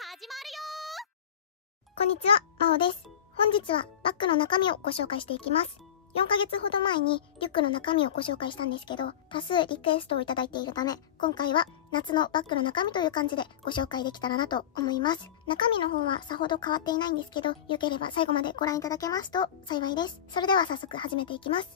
始まるよこんにちは、まおです。本日はバッグの中身をご紹介していきます。4ヶ月ほど前にリュックの中身をご紹介したんですけど、多数リクエストをいただいているため、今回は夏のバッグの中身という感じでご紹介できたらなと思います。中身の方はさほど変わっていないんですけど、良ければ最後までご覧いただけますと幸いです。それでは早速始めていきます。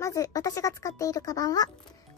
まず、私が使っているカバンは、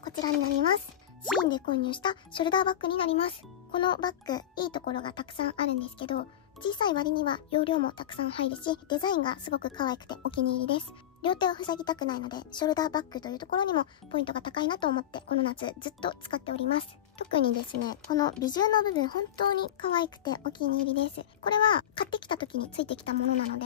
こちらになります。シーンで購入したショルダーバッグになります。このバッグ、いいところがたくさんあるんですけど、小さい割には容量もたくさん入るし、デザインがすごく可愛くてお気に入りです。両手を塞ぎたくないので、ショルダーバッグというところにもポイントが高いなと思って、この夏ずっと使っております。特にですね、この美獣の部分本当に可愛くてお気に入りです。これは買ってきた時についてきたものなので、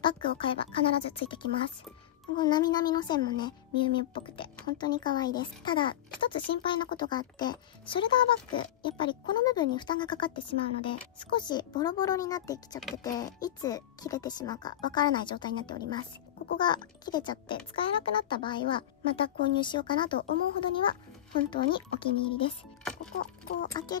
バッグを買えば必ずついてきます。このなみなみの線もね、ミュウミュウっぽくて、本当に可愛いです。ただ、一つ心配なことがあって、ショルダーバッグ、やっぱりこの部分に負担がかかってしまうので、少しボロボロになってきちゃってて、いつ切れてしまうかわからない状態になっております。ここが切れちゃって使えなくなった場合は、また購入しようかなと思うほどには、本当にお気に入りです。ここ、こう開け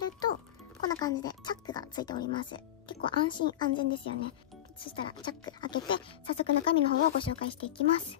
ると、こんな感じでチャックがついております。結構安心安全ですよね。そしたらチャック開けて、早速中身の方をご紹介していきます。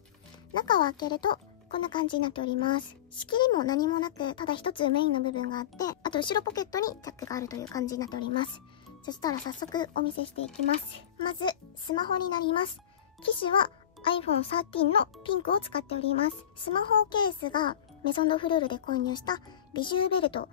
中を開けると、こんな感じになっております。仕切りも何もなく、ただ一つメインの部分があって、あと後ろポケットにチャックがあるという感じになっております。そしたら早速お見せしていきます。まず、スマホになります。機種は iPhone 13のピンクを使っております。スマホケースがメゾンドフルールで購入したビジューベルトの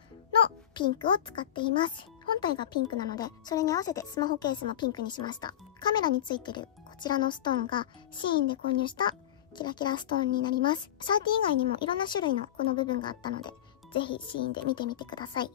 ピンクを使っています。本体がピンクなので、それに合わせてスマホケースもピンクにしました。カメラについてるこちらのストーンがシーンで購入したキラキラストーンになります。サーティ以外にもいろんな種類のこの部分があったので、ぜひシーンで見てみてください。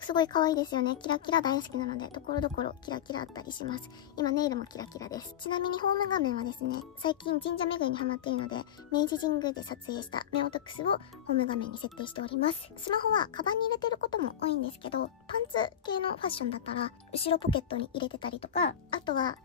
すごい可愛いですよね。キラキラ大好きなので、ところどころキラキラあったりします。今ネイルもキラキラです。ちなみにホーム画面はですね、最近神社巡りにハマっているので、明治神宮で撮影したメオトクスをホーム画面に設定しております。スマホはカバンに入れてることも多いんですけど、パンツ系のファッションだったら、後ろポケットに入れてたりとか、あとは、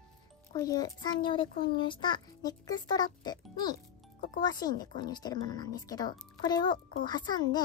こういうサンリオで購入したネックストラップにここは SHEIN で購入してるものなんですけど、これをこう挟んで、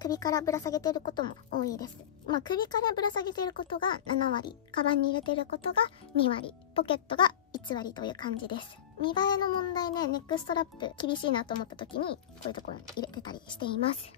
首からぶら下げてることも多いです。まあ、首からぶら下げてることが7割、カバンに入れてることが2割、ポケットが1割という感じです。見栄えの問題でネックストラップ厳しいなと思った時に、こういうところに入れてたりしています。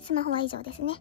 スマホは以上ですね。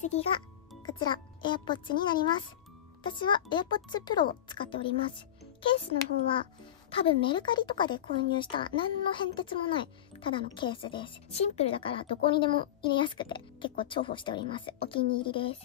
次が、こちら、AirPods になります。私は AirPods Pro を使っております。ケースの方は、多分メルカリとかで購入した何の変哲もないただのケースです。シンプルだからどこにでも入れやすくて結構重宝しております。お気に入りです。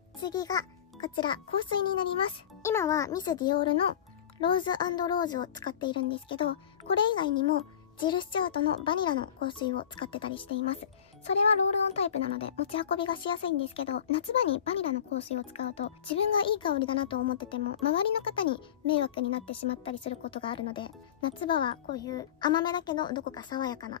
次がこちら香水になります。今はミス・ディオールのローズローズを使っているんですけど、これ以外にもジル・スチュアートのバニラの香水を使ってたりしています。それはロールオンタイプなので持ち運びがしやすいんですけど、夏場にバニラの香水を使うと自分がいい香りだなと思ってても、周りの方に迷惑になってしまったりすることがあるので、夏場はこういう甘めだけどどこか爽やかな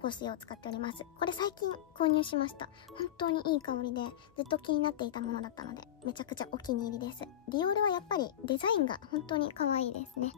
香水を使っております。これ最近購入しました。本当にいい香りでずっと気になっていたものだったので、めちゃくちゃお気に入りです。ディオールはやっぱりデザインが本当に可愛いですね。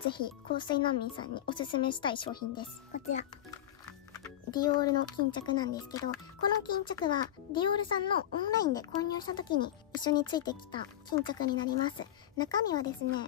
ぜひ香水難民さんにおすすめしたい商品です。こちら。ディオールの巾着なんですけど、この巾着はディオールさんのオンラインで購入した時に一緒についてきた巾着になります。中身はですね、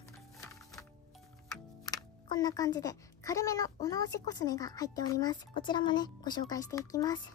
こんな感じで軽めのお直しコスメが入っております。こちらもね、ご紹介していきます。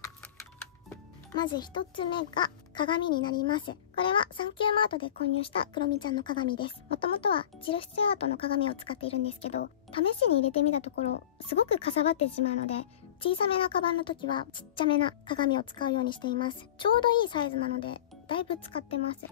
まず一つ目が鏡になります。これはサンキューマートで購入したクロミちゃんの鏡です。もともとはジルスチュアートの鏡を使っているんですけど、試しに入れてみたところ、すごくかさばってしまうので、小さめなカバンの時はちっちゃめな鏡を使うようにしています。ちょうどいいサイズなので、だいぶ使ってます。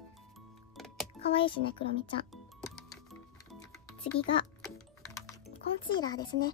かわいいしね、クロミちゃん。次が、コンシーラーですね。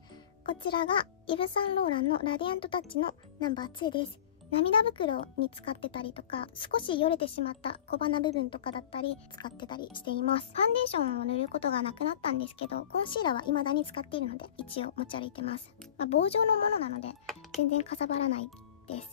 こちらがイヴ・サンローランのラディアントタッチのナンバー2です。涙袋に使ってたりとか、少しよれてしまった小鼻部分とかだったり使ってたりしています。ファンデーションを塗ることがなくなったんですけど、コンシーラーは未だに使っているので、一応持ち歩いてます。まあ、棒状のものなので、全然かさばらないです。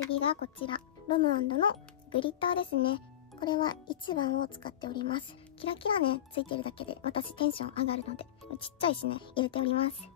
次がこちら。ロムのグリッターですね。これは1番を使っております。キラキラね、ついてるだけで私テンション上がるので、ちっちゃいしね、入れております。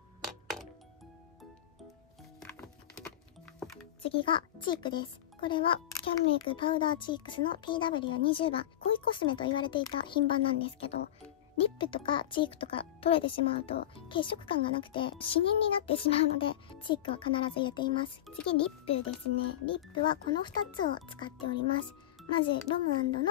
次がチークです。これはキャンメイクパウダーチークスの PW20 番。恋コスメと言われていた品番なんですけどリップとかチークとか取れてしまうと血色感がなくて死人になってしまうのでチークは必ず入れています。次リップですね。リップはこの2つを使っております。まずロムの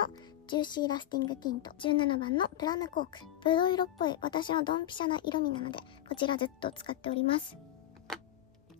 ジューシーラスティングティント。17番のプラムコーク。ブドウ色っぽい私のドンピシャな色味なのでこちらずっと使っております。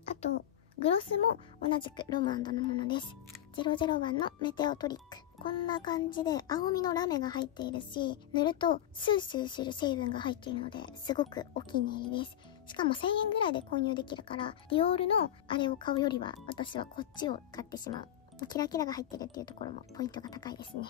あとグロスも同じくロムのものです。00番のメテオトリック。こんな感じで青みのラメが入っているし塗るとスースーする成分が入っているのですごくお気に入りです。しかも1000円ぐらいで購入できるからディオールのあれを買うよりは私はこっちを買ってしまう。キラキラが入ってるっていうところもポイントが高いですね。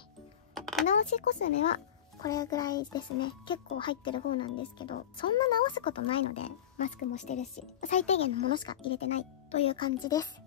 直しコスメはこれぐらいですね。結構入ってる方なんですけどそんな直すことないのでマスクもしてるし最低限のものしか入れてないという感じです。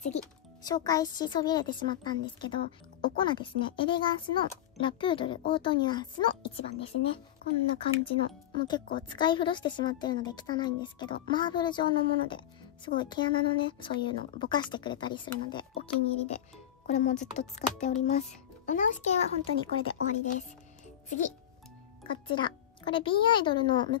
次紹介しそびれてしまったんですけどお粉ですね。エレガンスのラプードルオートニュアンスの1番ですね。こんな感じのもう結構使い古してしまってるので汚いんですけどマーブル状のものですごい毛穴のねそういうのぼかしてくれたりするのでお気に入りでこれもずっと使っております。お直し系は本当にこれで終わりです。次。こちら。これ B アイドルのムッ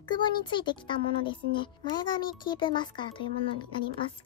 ク本についてきたものですね。前髪キープマスカラというものになります。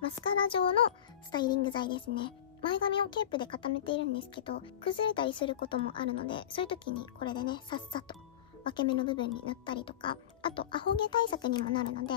マスカラ状のスタイリング剤ですね。前髪をケープで固めているんですけど崩れたりすることもあるのでそういう時にこれでねさっさと分け目の部分に塗ったりとかあとアホ毛対策にもなるので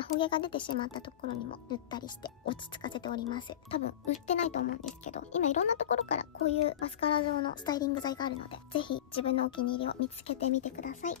アホ毛が出てしまったところにも塗ったりして落ち着かせております。多分売ってないと思うんですけど今いろんなところからこういうマスカラ状のスタイリング剤があるのでぜひ自分のお気に入りを見つけてみてください。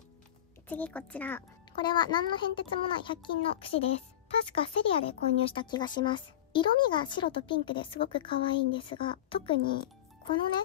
次こちら。これは何の変哲もない100均の櫛です。確かセリアで購入した気がします。色味が白とピンクですごく可愛いんですが特にこのね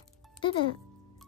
部分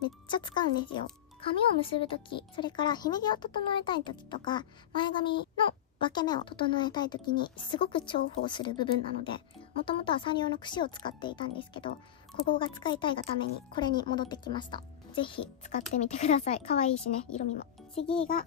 めっちゃ使うんですよ。髪を結ぶ時それからひげを整えたい時とか前髪の分け目を整えたい時にすごく重宝する部分なのでもともとはサンリオの櫛を使っていたんですけどここが使いたいがためにこれに戻ってきました是非使ってみてください可愛いしね色味も次が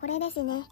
これですね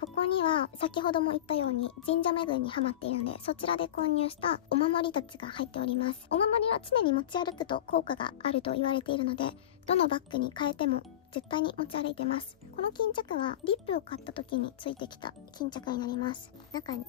ここには先ほども言ったように神社巡りにハマっているのでそちらで購入したお守りたちが入っておりますお守りは常に持ち歩くと効果があると言われているのでどのバッグに変えても絶対に持ち歩いてます。この巾着はリップを買った時についてきた巾着になります。中に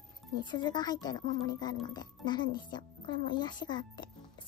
鈴が入ってるお守りがあるので鳴るんですよ。これも癒しがあって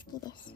好きです。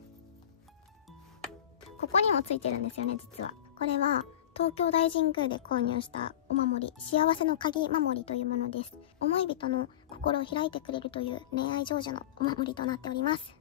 ここにもついてるんですよね実は。これは東京大神宮で購入したお守り。幸せの鍵守りというものです。思い人の心を開いてくれるという恋愛成就のお守りとなっております。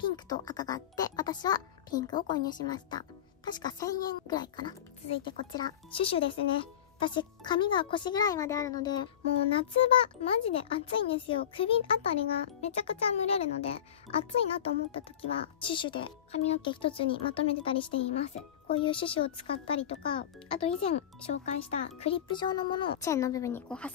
ピンクと赤があって私はピンクを購入しました。確か1000円ぐらいかな。続いてこちら、シュシュですね。私、髪が腰ぐらいまであるので、もう夏場、マジで暑いんですよ。首あたりがめちゃくちゃ蒸れるので、暑いなと思った時は、シュシュで髪の毛一つにまとめてたりしています。こういうシュシュを使ったりとか、あと以前紹介したクリップ状のものをチェーンの部分にこう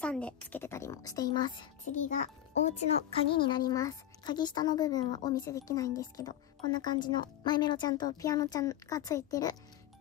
挟んでつけてたりもしています。次が、お家の鍵になります。鍵下の部分はお見せできないんですけど、こんな感じのマイメロちゃんとピアノちゃんがついてる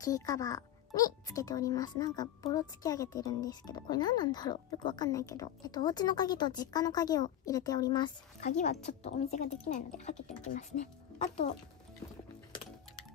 キーカバーにつけております。なんかボロ突き上げてるんですけど、これ何なんだろう？よくわかんないけど。えっと、お家の鍵と実家の鍵を入れております。鍵はちょっとお見せができないので、かけておきますね。あと、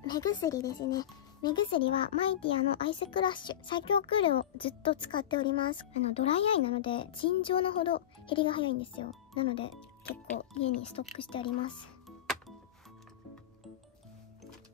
目薬ですね。目薬はマイティアのアイスクラッシュ最強クールをずっと使っております。あの、ドライアイなので尋常なほど減りが早いんですよ。なので、結構家にストックしてあります。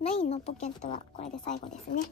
メインのポケットはこれで最後ですね。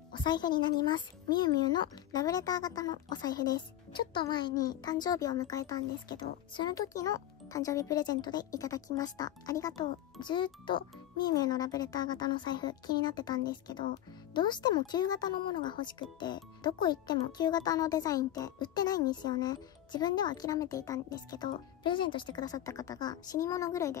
お財布になります。ミュウミュウのラブレター型のお財布です。ちょっと前に誕生日を迎えたんですけどその時の誕生日プレゼントでいただきました。ありがとう。ずーっとミュウミュウのラブレター型の財布気になってたんですけどどうしても旧型のものが欲しくってどこ行っても旧型のデザインって売ってないんですよね。自分では諦めていたんですけどプレゼントしてくださった方が死に物狂いで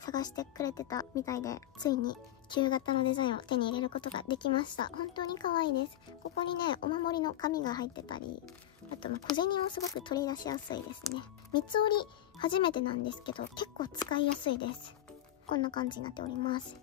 探してくれてたみたいでついに旧型のデザインを手に入れることができました。本当に可愛いです。ここにねお守りの紙が入ってたりあとま小銭をすごく取り出しやすいですね。三つ折り初めてなんですけど結構使いやすいです。こんな感じになっております。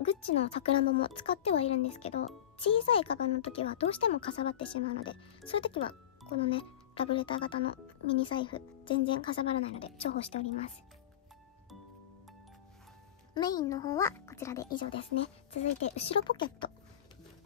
グッチのさくらんぼも使ってはいるんですけど小さいカバンの時はどうしてもかさばってしまうのでそういう時はこのね、ラブレター型のミニ財布、全然かさばらないので重宝しております。メインの方はこちらで以上ですね。続いて、後ろポケット。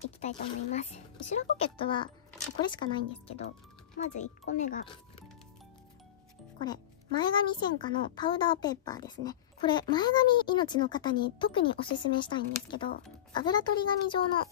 いきたいと思います。後ろポケットは、これしかないんですけど、まず1個目が、これ、前髪専科のパウダーペーパーですね。これ、前髪命の方に特におすすめしたいんですけど、油取り紙状の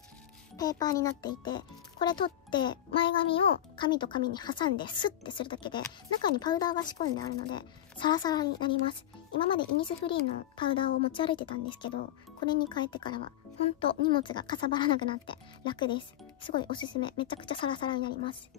ペーパーになっていて、これ取って前髪を紙と紙に挟んでスッてするだけで中にパウダーが仕込んであるのでサラサラになります。今までイニスフリーのパウダーを持ち歩いてたんですけどこれに変えてからはほんと荷物がかさばらなくなって楽です。すごいおすすめ。めちゃくちゃサラサラになります。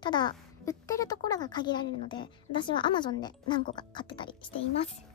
ただ売ってるところが限られるので私は Amazon で何個か買ってたりしています。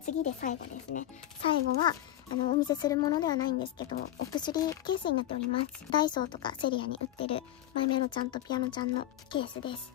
次で最後ですね最後はあの、お見せするものではないんですけど、お薬ケースになっております。ダイソーとかセリアに売ってる、マイメロちゃんとピアノちゃんのケースです。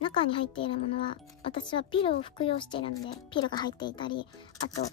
中に入っているものは、私はピルを服用しているので、ピルが入っていたり、あと、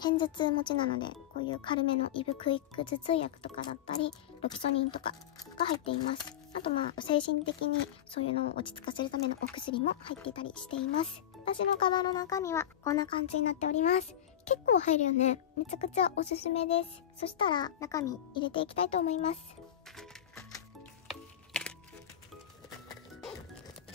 片頭痛持ちなので、こういう軽めのイブクイック頭痛薬とかだったり、ロキソニンとかが入っています。あとまあ、精神的にそういうのを落ち着かせるためのお薬も入っていたりしています。私のカバンの中身はこんな感じになっております。結構入るよね。めちゃくちゃおすすめです。そしたら中身入れていきたいと思います。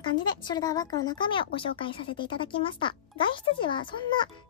な感じでショルダーバッグの中身をご紹介させていただきました。外出時はそんな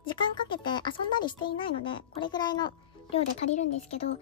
時間かけて遊んだりしていないので、これぐらいの量で足りるんですけど、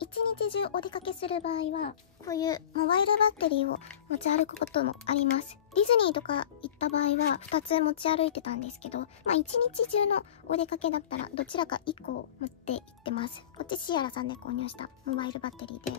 一日中お出かけする場合は、こういうモバイルバッテリーを持ち歩くこともあります。ディズニーとか行った場合は2つ持ち歩いてたんですけど、まあ一日中のお出かけだったらどちらか1個を持って行ってます。こっちシアラさんで購入したモバイルバッテリーで、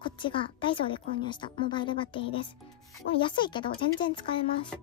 こっちがダイソーで購入したモバイルバッテリーです。安いけど全然使えます。で、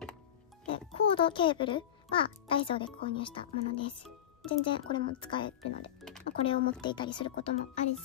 コードケーブルはダイソーで購入したものです。全然これも使えるので、これを持っていたりすることもあるし、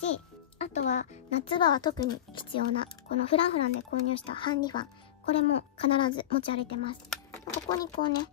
あとは夏場は特に必要なこのフランフランで購入したハンディファン。これも必ず持ち歩いてます。ここにこうね、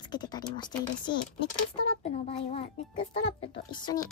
つけてたりもしているし、ネックストラップの場合は、ネックストラップと一緒に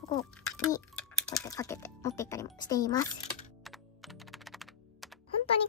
ここにこうやってかけて持っていったりもしています。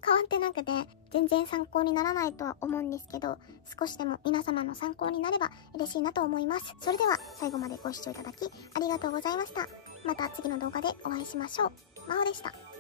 変わってなくて、全然参考にならないとは思うんですけど、少しでも皆様の参考になれば嬉しいなと思います。それでは最後までご視聴いただきありがとうございました。また次の動画でお会いしましょう。まおでした。